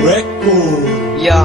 Record. Yeah,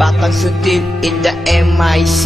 Batang Sutil in the MIC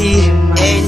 And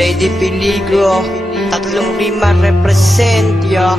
Lady Peligro Tatlong rima represent, yeah.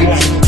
Mula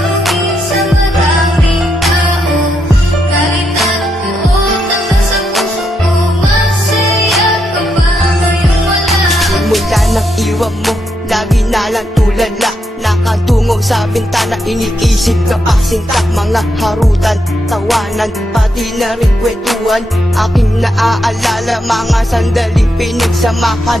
nang iwan mo, lagi na lang tulala Nakatungo sa bintana, iniisip ka pasinta Mga harutan, tawanan, pati na rin kwentuhan Aking naaalala, mga sandaling pinagsamahan.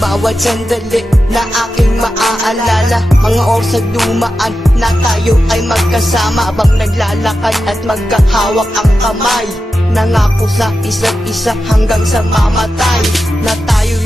Bawat sandali na aking maaalala. Mga oras na dumaan na tayo ay magkasama. Abang naglalakad at magkahawak ang kamay. Nangako sa isa't isa hanggang sa mamatay. Na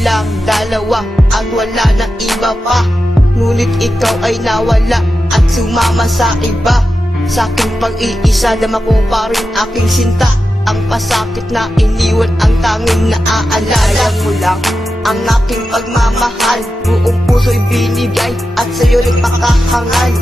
lang dalawa at wala na iba pa. Ngunit ikaw ay nawala at sumama sa iba. Sa aking pag-iisa dama ko pa rin aking sinta. Ang pasakit na iniwan ang tanging naaalala. Mo lang ang aking pagmamahal Buong puso'y binigay At sa'yo rin makahangal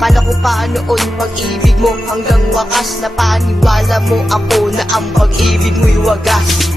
Kala ko pa noon pag-ibig mo Hanggang wakas. Na paniwala mo ako Na ang pag-ibig mo'y wagas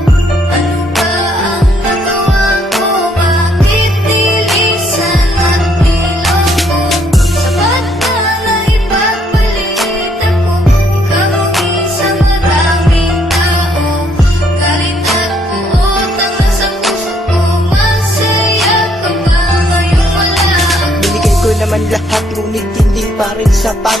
ngunit hindi pa rin sapat.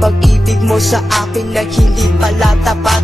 Pag-ibig mo sa akin na hindi pala tapat.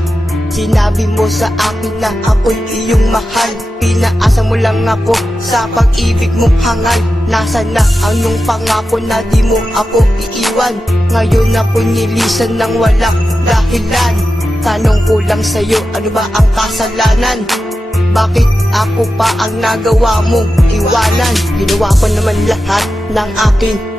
Sinabi mo sa akin na ako'y iyong mahal. Pinaasa mo lang ako sa pag-ibig mong hangal. Nasa na? Anong pangako na di mo ako iiwan? Ngayon ako nilisan ng walang dahilan. Tanong ko lang sa'yo ano ba ang kasalanan bakit ako pa ang nagawa mong iwanan? Ginawa ko naman lahat ng aking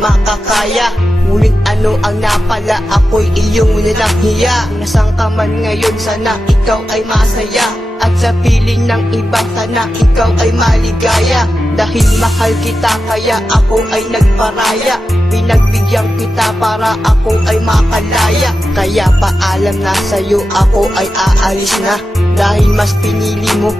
makakaya. Ngunit ano ang napala? Ako'y iyong nilang hiya Nasang ka man ngayon sana ikaw ay masaya. At sa piling ng iba sana ikaw ay maligaya Dahil mahal kita kaya ako ay nagparaya. Pinagbigyan kita para ako ay makalaya. Kaya paalam na sa'yo ako ay aalis na. Dahil mas pinili mo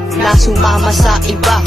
na sumama sa iba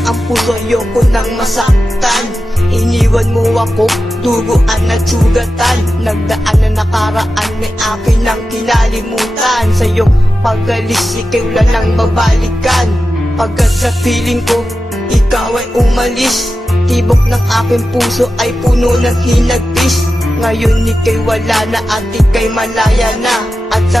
puso ayoko nang masaktan. Iniwan mo ako, duguan at sugatan. Nagdaan na nakaraan may akin ng kinalimutan. Sa iyong pagalis, ikaw lang nang babalikan. Pagkat sa feeling ko, ikaw ay umalis. Tibok ng aking puso ay puno ng hinagpis Ngayon ikay wala na at ikay malaya na. At sa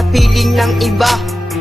piling ng iba,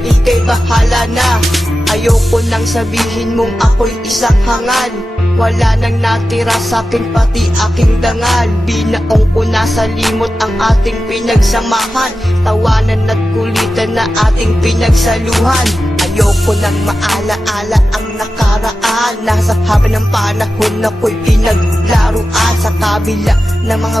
ikay bahala na. Ayoko nang sabihin mong ako'y isang hangal. Wala nang natira sa akin pati aking dangal. Binaong ko na sa limot ang ating pinagsamahan. Tawanan at kulitan na ating pinagsaluhan. Ayoko nang maalaala ang nakaraan. Nasa haba ng panahon ako'y pinaglaruan. Sa kabila ng mga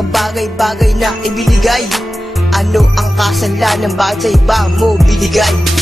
bagay-bagay na ibinigay. Ano ang kasalanan bakit sa iba mo binigay?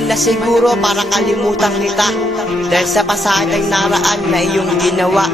Panahon na siguro para kalimutan kita. Dahil sa pasadang naraan na iyong ginawa.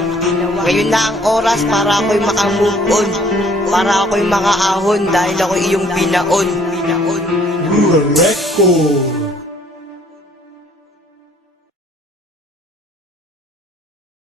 Ngayon na ang oras para ako'y makamove Para ako'y makaahon dahil ako'y iyong Binaon Rural Record.